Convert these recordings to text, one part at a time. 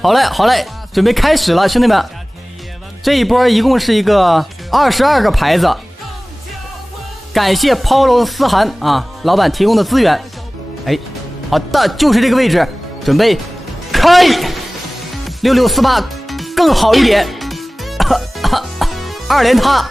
好嘞，好嘞，准备开始了，兄弟们。这一波一共是一个二十二个牌子，感谢 Polo 思涵啊，老板提供的资源。哎，好的，就是这个位置，准备开六六四八，更好一点。二连他，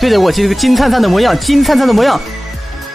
对着我这个金灿灿的模样，金灿灿的模样，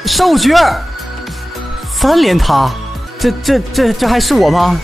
兽角三连他，这这这这还是我吗？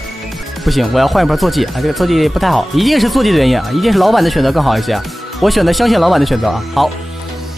不行，我要换一波坐骑啊！这个坐骑不太好，一定是坐骑的原因啊，一定是老板的选择更好一些。我选择相信老板的选择啊。好，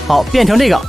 好，变成这个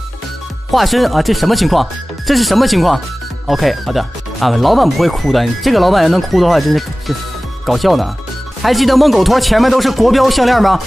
化身啊！这什么情况？这是什么情况？OK，好的啊，老板不会哭的。这个老板要能哭的话，真是是搞笑呢。还记得梦狗托前面都是国标项链吗？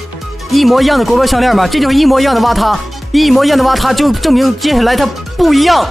一模一样的国标项链吗？这就是一模一样的挖他，一模一样的挖他，就证明接下来他不一样。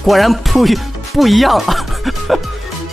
果然不不一样，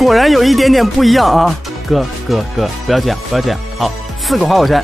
果然有一点点不一样啊！哥哥哥，不要这样，不要这样。好，四个花果山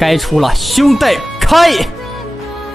该出了，兄弟开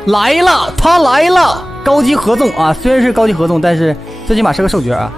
来了，他来了，高级合纵啊！虽然是高级合纵，但是最起码是个兽角啊。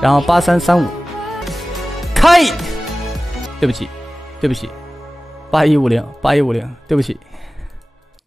然后八三三五开，对不起，对不起。八一五零，八一五零，对不起。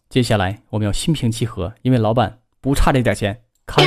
接下来我们要心平气和，因为老板不差这点钱。开，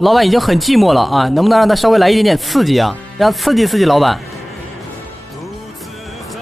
老板已经很寂寞了啊，能不能让他稍微来一点点刺激啊？让刺激刺激老板。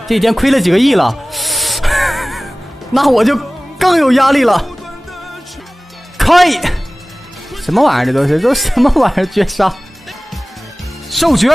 这几天亏了几个亿了，那我就更有压力了。开，什么玩意儿？这都是都什么玩意儿？绝杀，兽角，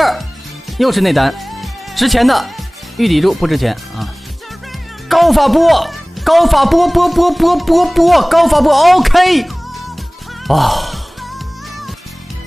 又是内单，值钱的，玉底柱不值钱啊。高法波，高法波波波波波波，高法波，OK，啊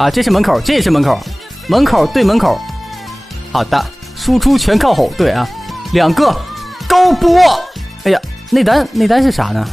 啊，这是门口，这也是门口，门口对门口，好的，输出全靠吼，对啊，两个高波，哎呀，内丹内丹是啥呢？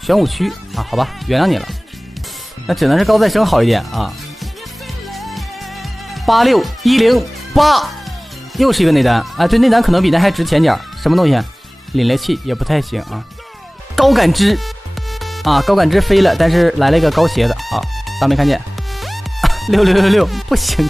玄武区啊，好吧，原谅你了，那只能是高再生好一点啊。八六一零八，又是一个内丹啊，对内丹可能比那还值钱点什么东西？凛冽器也不太行啊，高感知啊，高感知飞了，但是来了一个高鞋子啊，当没看见。六六六六不行，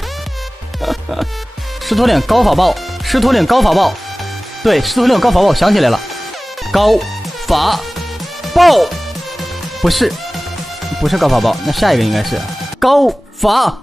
狮驼岭高法爆，狮驼岭高法爆，对，狮驼岭高法爆，想起来了，高法爆，不是，不是高法爆，那下一个应该是。高法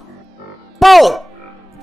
爆，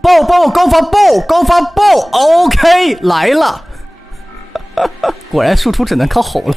爆爆高法爆，高法爆，OK 来了。果然输出只能靠吼了。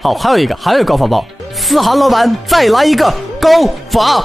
好，还有一个，还有高法爆，思涵老板再来一个高法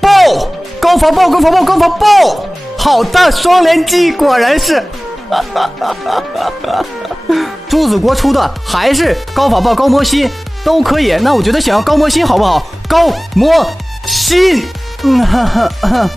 爆，高法爆，高法爆，高法爆。好的，双连击，果然是。朱子国出的还是高法爆、高魔心都可以。那我觉得想要高魔心好不好？高魔心。嗯哈哈嗯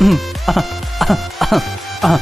嗯啊啊。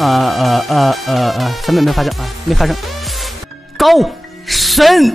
啊啊啊啊啊！什么也没发生啊，没发生。高神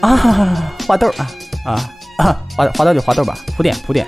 啊，花豆啊啊啊，花花豆就花豆吧，铺垫铺垫，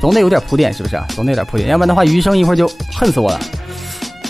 总得有点铺垫是不是？总得有点铺垫，要不然的话余生一会儿就恨死我了。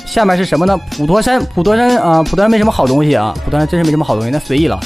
下面是什么呢？普陀山，普陀山啊，普陀山没什么好东西啊，普陀山真是没什么好东西，那随意了。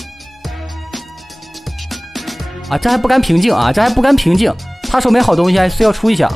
啊，这还不甘平静啊，这还不甘平静，他说没好东西，还非要出一下。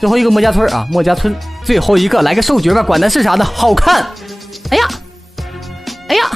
最后一个莫家村啊，莫家村。最后一个来个兽诀吧，管他是啥的，好看。哎呀，哎呀，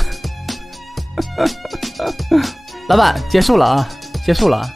老板结束了啊，结束了。